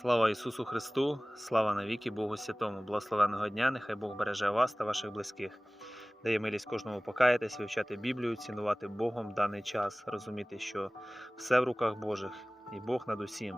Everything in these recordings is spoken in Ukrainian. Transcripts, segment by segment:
Слава Ісусу Христу, слава навіки Богу Святому, благословеного дня, нехай Бог береже вас та ваших близьких. Дає милість кожному покаятись, вивчати Біблію, цінувати Богом даний час, розуміти, що все в руках Божих і Бог над усім.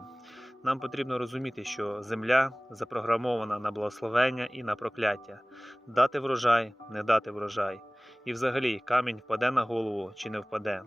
Нам потрібно розуміти, що земля запрограмована на благословення і на прокляття, дати врожай, не дати врожай. І взагалі камінь впаде на голову чи не впаде.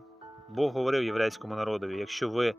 Бог говорив єврейському народові: якщо ви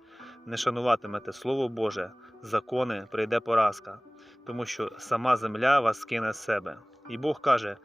не шануватимете Слово Боже, закони, прийде поразка, тому що сама земля вас скине з себе. І Бог каже: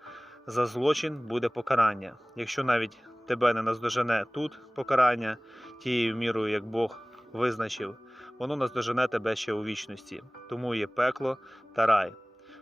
за злочин буде покарання. Якщо навіть тебе не наздожене тут покарання, тією мірою, як Бог визначив, воно наздожене тебе ще у вічності. Тому є пекло та рай.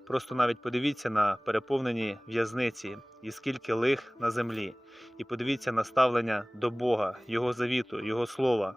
Просто навіть подивіться на переповнені в'язниці і скільки лих на землі, і подивіться на ставлення до Бога, Його завіту, Його слова.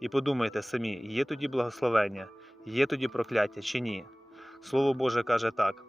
І подумайте самі, є тоді благословення, є тоді прокляття чи ні. Слово Боже каже так: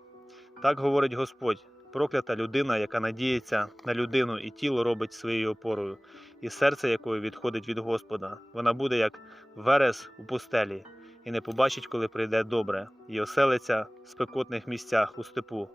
так говорить Господь, проклята людина, яка надіється на людину і тіло робить своєю опорою, і серце якої відходить від Господа. Вона буде як верес у пустелі, і не побачить, коли прийде добре, і оселиться в спекотних місцях у степу,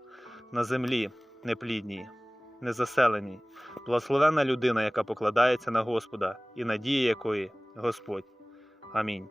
на землі неплідній, незаселеній. благословена людина, яка покладається на Господа, і надія якої Господь. Амінь.